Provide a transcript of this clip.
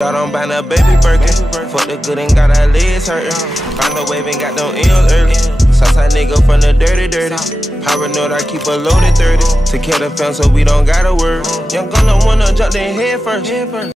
Got on by the baby Birkin. Fuck the good and got our legs hurting. Found a wave and got them M's early. Southside nigga from the dirty, dirty. Paranoid, I keep a loaded 30. To kill the fam so we don't gotta worry. Young gunna wanna jump their head first.